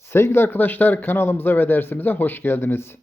Sevgili arkadaşlar kanalımıza ve dersimize hoş geldiniz.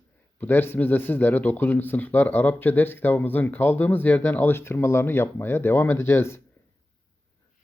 Bu dersimizde sizlere 9. sınıflar Arapça ders kitabımızın kaldığımız yerden alıştırmalarını yapmaya devam edeceğiz.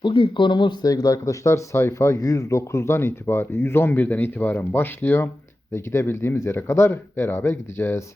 Bugünkü konumuz sevgili arkadaşlar sayfa 109'dan itibaren 111'den itibaren başlıyor ve gidebildiğimiz yere kadar beraber gideceğiz.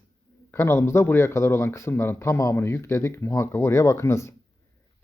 Kanalımızda buraya kadar olan kısımların tamamını yükledik. Muhakkak oraya bakınız.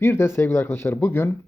Bir de sevgili arkadaşlar bugün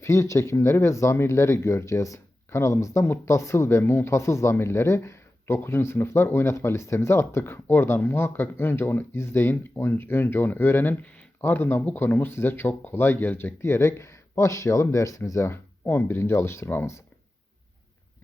fiil çekimleri ve zamirleri göreceğiz. Kanalımızda muttasıl ve munfasıl zamirleri 9. sınıflar oynatma listemize attık. Oradan muhakkak önce onu izleyin, önce onu öğrenin. Ardından bu konumuz size çok kolay gelecek diyerek başlayalım dersimize. 11. alıştırmamız.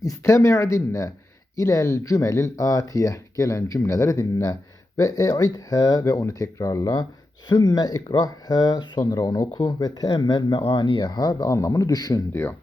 İstemi' dinle ilel cümelil atiye gelen cümleleri dinle ve e'idha ve onu tekrarla. Sümme ikrahha sonra onu oku ve teemmel meaniyeha ve anlamını düşün diyor.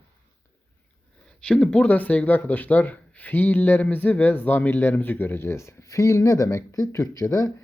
Şimdi burada sevgili arkadaşlar fiillerimizi ve zamirlerimizi göreceğiz. Fiil ne demekti? Türkçe'de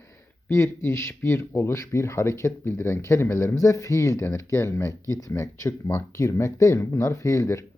bir iş, bir oluş, bir hareket bildiren kelimelerimize fiil denir. Gelmek, gitmek, çıkmak, girmek değil mi? Bunlar fiildir.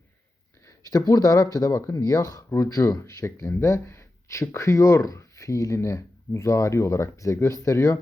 İşte burada Arapçada bakın yahrucu şeklinde çıkıyor fiilini muzari olarak bize gösteriyor.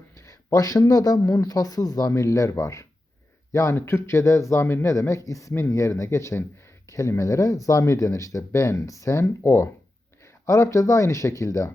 Başında da munfasız zamirler var. Yani Türkçe'de zamir ne demek? İsmin yerine geçen kelimelere zamir denir. İşte ben, sen, o. Arapçada da aynı şekilde.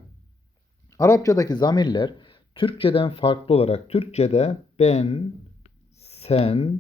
Arapçadaki zamirler Türkçeden farklı olarak Türkçede ben, sen,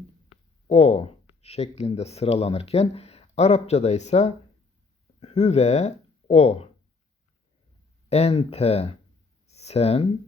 o şeklinde sıralanırken Arapçada ise hüve, o, ente, sen,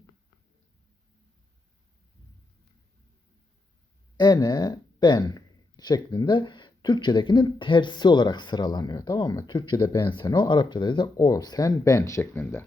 ene, ben şeklinde Türkçedekinin tersi olarak sıralanıyor. Tamam mı? Türkçede ben sen o, Arapçada ise o sen ben şeklinde.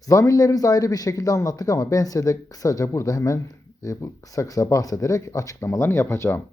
Zamirlerimizi ayrı bir şekilde anlattık ama ben size de kısaca burada hemen e, bu kısa kısa bahsederek açıklamalarını yapacağım.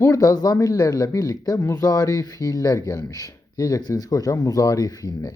Burada zamirlerle birlikte muzari fiiller gelmiş. Diyeceksiniz ki hocam muzari fiil ne?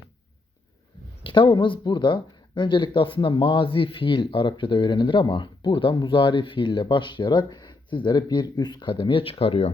Kitabımız burada öncelikle aslında mazi fiil Arapçada öğrenilir ama burada muzari fiille başlayarak sizlere bir üst kademeye çıkarıyor.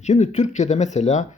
Şimdi Türkçe'de mesela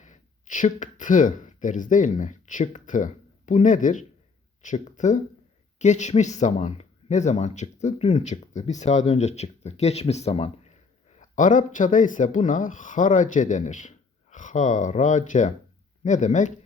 çıktı deriz değil mi? Çıktı. Bu nedir? Çıktı. Geçmiş zaman. Ne zaman çıktı? Dün çıktı. Bir saat önce çıktı. Geçmiş zaman. Arapçada ise buna harace denir. Harace. Ne demek?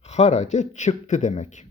Harace çıktı demek.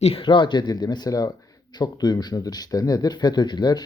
İhraç edildi. Mesela çok duymuşsunuzdur işte nedir? FETÖ'cüler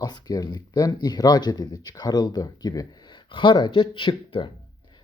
askerlikten ihraç edildi, çıkarıldı gibi. Harace çıktı.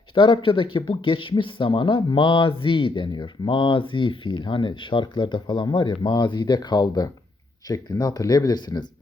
İşte Arapçadaki bu geçmiş zamana mazi deniyor. Mazi fiil. Hani şarkılarda falan var ya mazide kaldı şeklinde hatırlayabilirsiniz.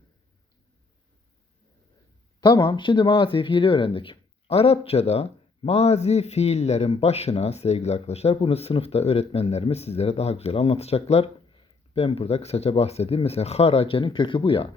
Tamam şimdi mazi fiili öğrendik. Arapçada mazi fiillerin başına sevgili arkadaşlar bunu sınıfta öğretmenlerimiz sizlere daha güzel anlatacaklar. Ben burada kısaca bahsedeyim. Mesela haracenin kökü bu ya.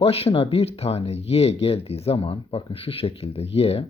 Başına bir tane y geldiği zaman bakın şu şekilde y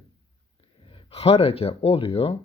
harace oluyor.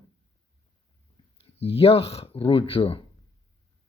Yahrucu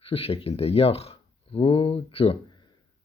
şu şekilde yahrucu.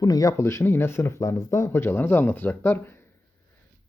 Bunun yapılışını yine sınıflarınızda hocalarınız anlatacaklar.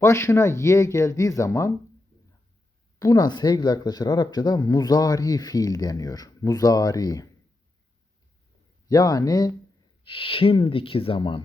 Başına y geldiği zaman buna sevgili arkadaşlar Arapçada muzari fiil deniyor. Muzari. Yani şimdiki zaman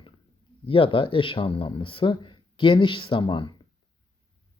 ya da eş anlamlısı geniş zaman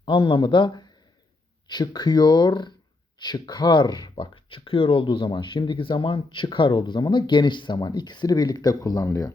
anlamı da çıkıyor, çıkar. Bak çıkıyor olduğu zaman şimdiki zaman, çıkar olduğu zaman da geniş zaman. İkisini birlikte kullanılıyor.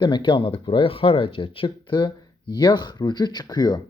Demek ki anladık burayı. Harace çıktı, yahrucu çıkıyor.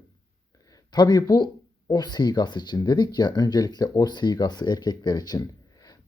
Tabii bu o sigası için dedik ya öncelikle o sigası erkekler için.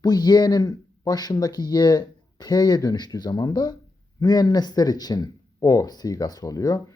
Bu y'nin başındaki y t'ye dönüştüğü zaman da müennesler için o sigası oluyor.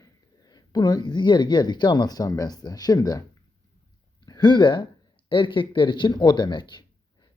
Bunu yeri geldikçe anlatacağım ben size. Şimdi hüve erkekler için o demek.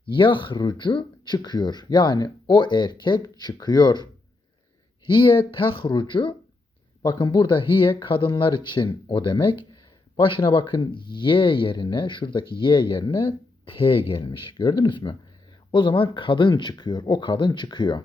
Yahrucu çıkıyor. Yani o erkek çıkıyor. Hiye tahrucu bakın burada hiye kadınlar için o demek. Başına bakın y yerine şuradaki y yerine t gelmiş. Gördünüz mü? O zaman kadın çıkıyor. O kadın çıkıyor.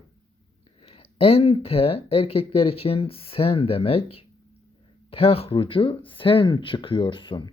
Ente erkekler için sen demek. Tehrucu sen çıkıyorsun.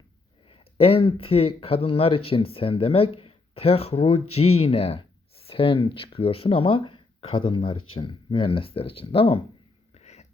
Enti kadınlar için sen demek. Tehrucine sen çıkıyorsun ama kadınlar için, müennesler için. Tamam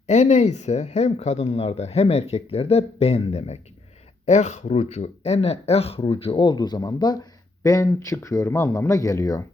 Ene ise hem kadınlarda hem erkeklerde ben demek. Ehrucu, ene ehrucu olduğu zaman da ben çıkıyorum anlamına geliyor.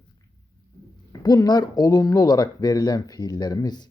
Bunlar olumlu olarak verilen fiillerimiz,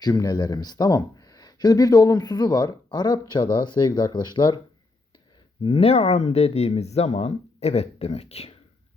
cümlelerimiz. Tamam. Şimdi bir de olumsuzu var. Arapçada sevgili arkadaşlar ne'am dediğimiz zaman evet demek.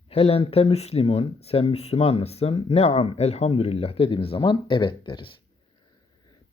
Helente müslimun sen Müslüman mısın? Ne'am elhamdülillah dediğimiz zaman evet deriz.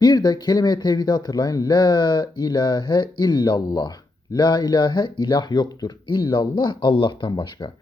Bir de kelime-i tevhidi hatırlayın. La ilahe illallah. La ilahe ilah yoktur. İllallah Allah'tan başka.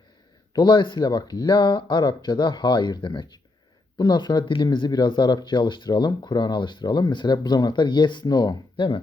Dolayısıyla bak la Arapçada hayır demek. Bundan sonra dilimizi biraz da Arapçaya alıştıralım. Kur'an'a alıştıralım. Mesela bu zamana kadar yes no değil mi?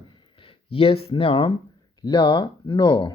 Yes neam la no.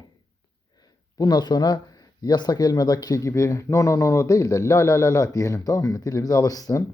Bundan sonra yasak elmadaki gibi no no no no değil de la la la la diyelim tamam mı? Dilimiz alışsın.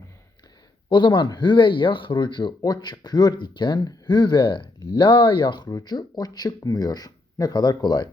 O zaman hüve yahrucu o çıkıyor iken hüve la yahrucu o çıkmıyor. Ne kadar kolay.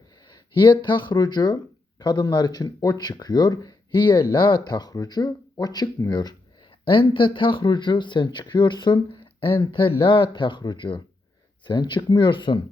Hiye tahrucu kadınlar için o çıkıyor. Hiye la tahrucu o çıkmıyor. Ente tahrucu sen çıkıyorsun. Ente la tahrucu sen çıkmıyorsun.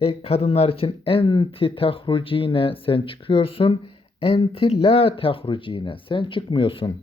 E, kadınlar için enti tahrucine sen çıkıyorsun. Enti la tahrucine sen çıkmıyorsun.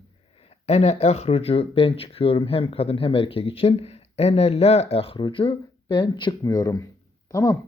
Ene ehrucu ben çıkıyorum hem kadın hem erkek için. Ene la ehrucu ben çıkmıyorum. Tamam.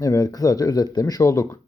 Evet kısaca özetlemiş olduk.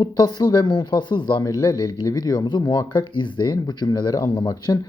Muttasıl ve munfasıl zamirlerle ilgili videomuzu muhakkak izleyin bu cümleleri anlamak için.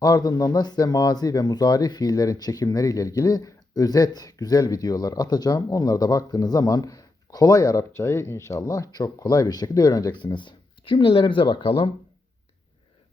Ardından da size mazi ve muzari fiillerin çekimleriyle ilgili özet güzel videolar atacağım. Onlara da baktığınız zaman kolay Arapçayı inşallah çok kolay bir şekilde öğreneceksiniz. Cümlelerimize bakalım.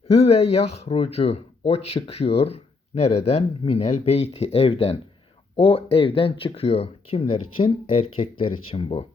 Hüve yahrucu o çıkıyor. Nereden? Minel beyti evden. O evden çıkıyor. Kimler için? Erkekler için bu.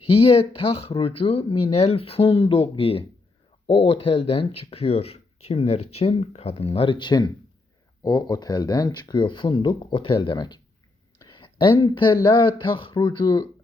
Hiye tahrucu minel fundugi. O otelden çıkıyor. Kimler için? Kadınlar için. O otelden çıkıyor. Funduk otel demek. Ente la tahrucu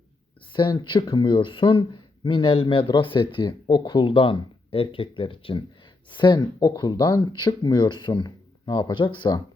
sen çıkmıyorsun minel medraseti okuldan erkekler için. Sen okuldan çıkmıyorsun. Ne yapacaksa.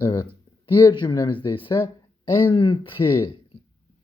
Evet. Diğer cümlemizde ise enti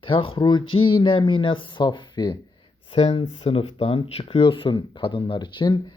tehrucine mine saffi. Sen sınıftan çıkıyorsun kadınlar için.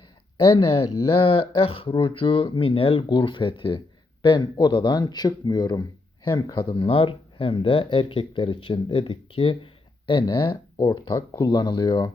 Ene la ehrucu minel gurfeti. Ben odadan çıkmıyorum. Hem kadınlar hem de erkekler için dedik ki ene ortak kullanılıyor.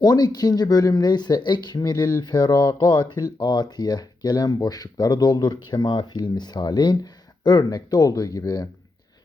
12. bölümde ise ekmilil feragatil atiye gelen boşlukları doldur kemafil misalin örnekte olduğu gibi.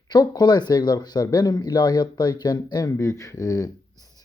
Çok kolay sevgili arkadaşlar. Benim ilahiyattayken en büyük e,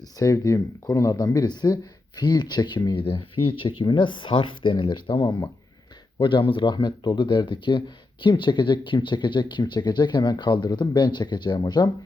sevdiğim konulardan birisi fiil çekimiydi. Fiil çekimine sarf denilir tamam mı? Hocamız rahmetli oldu derdi ki kim çekecek kim çekecek kim çekecek hemen kaldırdım ben çekeceğim hocam.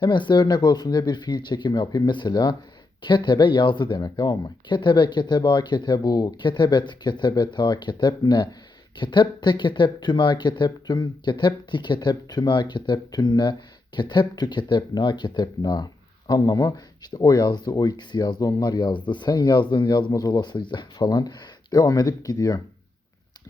Hemen size örnek olsun diye bir fiil çekimi yapayım. Mesela Ketebe yazdı demek tamam mı? Ketebe keteba ketebu, ketebet ketebeta ketebne, ketebte ketebtüma ketebtüm, ketebti ketebtüma ketebtünne, ketebtü ketebna ketebna. Anlamı işte o yazdı, o ikisi yazdı, onlar yazdı. Sen yazdın yazmaz olası falan devam edip gidiyor.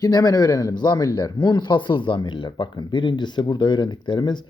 Şimdi hemen öğrenelim. Zamirler, munfasıl zamirler. Bakın birincisi burada öğrendiklerimiz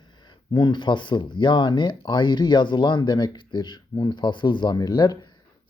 munfasıl yani ayrı yazılan demektir. Munfasıl zamirler.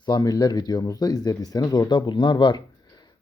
Zamirler videomuzda izlediyseniz orada bunlar var.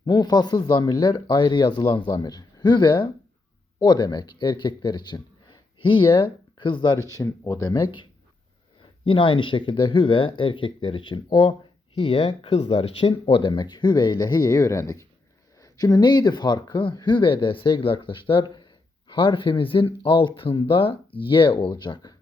Munfasıl zamirler ayrı yazılan zamir. Hüve o demek erkekler için. Hiye kızlar için o demek. Yine aynı şekilde hüve erkekler için o. Hiye kızlar için o demek. Hüve ile hiyeyi öğrendik. Şimdi neydi farkı? Hüve'de sevgili arkadaşlar harfimizin altında y olacak.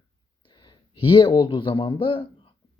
Y olduğu zaman da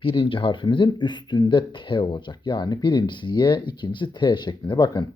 birinci harfimizin üstünde t olacak. Yani birincisi y, ikincisi t şeklinde. Bakın.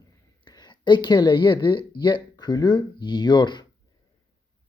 Ekele yedi, ye külü yiyor.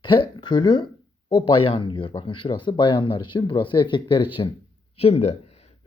Te külü o bayan yiyor. Bakın şurası bayanlar için, burası erkekler için. Şimdi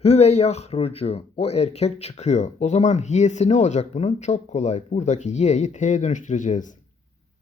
hüve yahrucu o erkek çıkıyor. O zaman hiyesi ne olacak bunun? Çok kolay. Buradaki y'yi t'ye dönüştüreceğiz.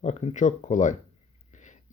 Bakın çok kolay.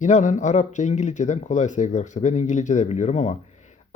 İnanın Arapça İngilizceden kolay sevgili arkadaşlar. Ben İngilizce de biliyorum ama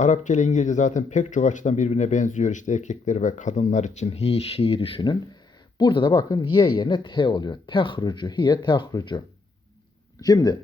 Arapça ile İngilizce zaten pek çok açıdan birbirine benziyor. İşte erkekler ve kadınlar için he, she'yi düşünün. Burada da bakın ye yerine t oluyor. Tehrucu, hiye tehrucu. Şimdi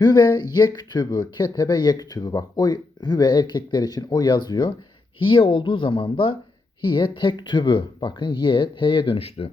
hüve yektübü, ketebe yektübü bak. O hüve erkekler için o yazıyor. Hiye olduğu zaman da hiye tektübü. Bakın ye t'ye dönüştü.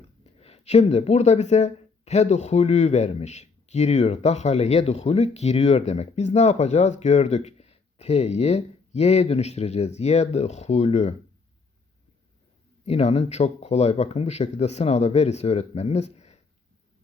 Şimdi burada bize tedhulü vermiş. Giriyor. Dahale yedhulü giriyor demek. Biz ne yapacağız? Gördük. T'yi y'ye dönüştüreceğiz. Yedhulü. İnanın çok kolay. Bakın bu şekilde sınavda verirse öğretmeniniz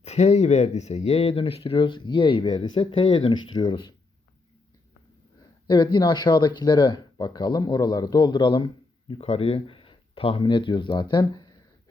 T'yi verdiyse Y'ye dönüştürüyoruz. Y'yi verdiyse T'ye dönüştürüyoruz. Evet yine aşağıdakilere bakalım. Oraları dolduralım. Yukarıyı tahmin ediyor zaten.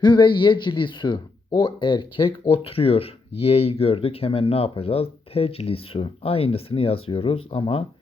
Hüve yeclisu. O erkek oturuyor. Y'yi gördük. Hemen ne yapacağız? Teclisu. Aynısını yazıyoruz ama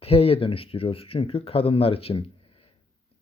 T'ye dönüştürüyoruz. Çünkü kadınlar için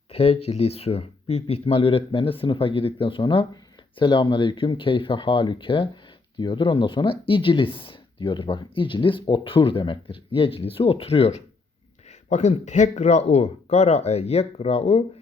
teclisu. Büyük bir ihtimal öğretmeni sınıfa girdikten sonra selamünaleyküm keyfe halüke diyordur. Ondan sonra iclis diyordur. Bakın iclis otur demektir. Yeclisi oturuyor. Bakın tekra'u, gara'e, yekra'u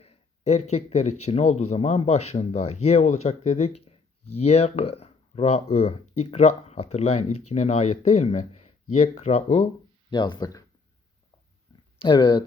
erkekler için olduğu zaman başında ye olacak dedik. Yekra'u, ikra hatırlayın ilkinen ayet değil mi? Yekra'u yazdık. Evet.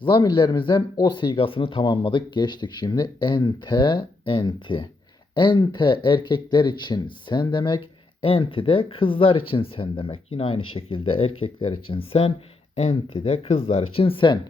Zamirlerimizden o sigasını tamamladık. Geçtik şimdi. Ente, enti. Ente erkekler için sen demek. Enti de kızlar için sen demek. Yine aynı şekilde erkekler için sen. Enti de kızlar için sen.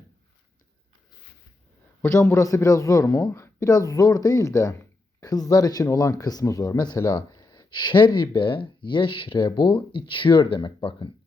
Hocam burası biraz zor mu? Biraz zor değil de kızlar için olan kısmı zor. Mesela şeribe, yeşrebu içiyor demek bakın.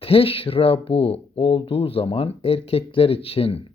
Teşrabu olduğu zaman erkekler için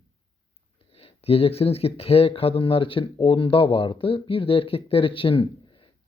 diyeceksiniz ki T kadınlar için onda vardı. Bir de erkekler için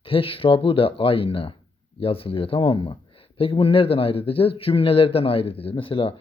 teşrabu da aynı yazılıyor tamam mı? Peki bunu nereden ayrı edeceğiz? Cümlelerden ayrı edeceğiz. Mesela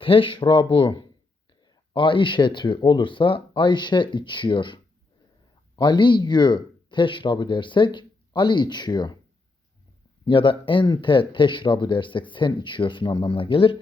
teşrabu Aişetü olursa Ayşe içiyor. Aliyyü teşrabu dersek Ali içiyor. Ya da ente teşrabu dersek sen içiyorsun anlamına gelir.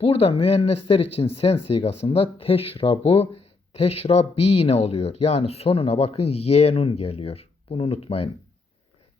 Burada müennesler için sen sigasında teşrabu teşrabine oluyor. Yani sonuna bakın yenun geliyor. Bunu unutmayın.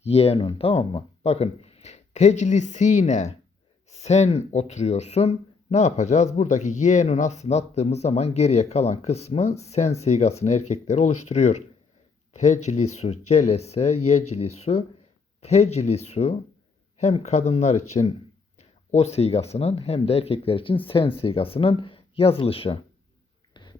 Yenun tamam mı? Bakın teclisine sen oturuyorsun. Ne yapacağız? Buradaki yenun aslında attığımız zaman geriye kalan kısmı sen sigasını erkekler oluşturuyor. Teclisu, celese, yeclisu, teclisu hem kadınlar için o sigasının hem de erkekler için sen sigasının yazılışı.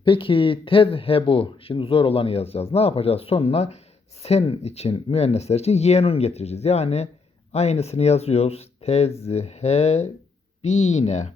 Peki tezhebu şimdi zor olanı yazacağız. Ne yapacağız? Sonuna sen için müennesler için yenun getireceğiz. Yani aynısını yazıyoruz. Tezhebine.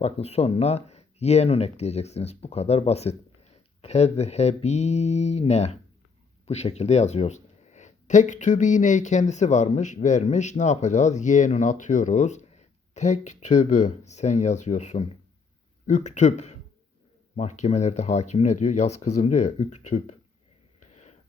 Bakın sonuna yenun ekleyeceksiniz. Bu kadar basit. Tezhebine. Bu şekilde yazıyoruz. Tektübine'yi kendisi varmış, vermiş. Ne yapacağız? Yenun atıyoruz. Tektübü sen yazıyorsun. Üktüp. Mahkemelerde hakim ne diyor? Yaz kızım diyor ya. Üktüp.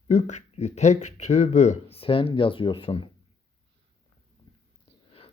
Ük, tektübü sen yazıyorsun.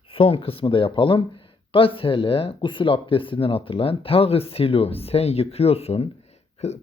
Son kısmı da yapalım. Gasele gusül abdestinden hatırlayın. Tagsilu sen yıkıyorsun.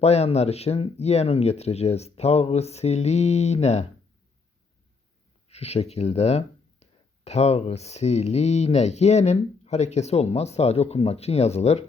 Bayanlar için yenun getireceğiz. Tagsiline. Şu şekilde. Tagsiline. Yenin harekesi olmaz. Sadece okunmak için yazılır.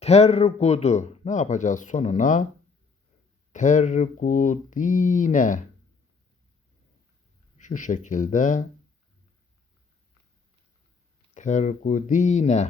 Tergudu. Ne yapacağız sonuna? Tergudine. Şu şekilde. Tergudine.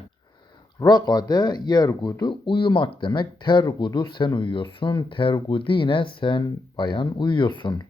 Rakade yergudu uyumak demek. Tergudu sen uyuyorsun. Tergudine sen bayan uyuyorsun.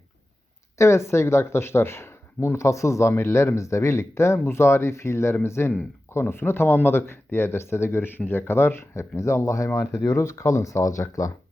Evet sevgili arkadaşlar. Munfasız zamirlerimizle birlikte muzari fiillerimizin konusunu tamamladık. Diğer derste de görüşünceye kadar hepinize Allah'a emanet ediyoruz. Kalın sağlıcakla.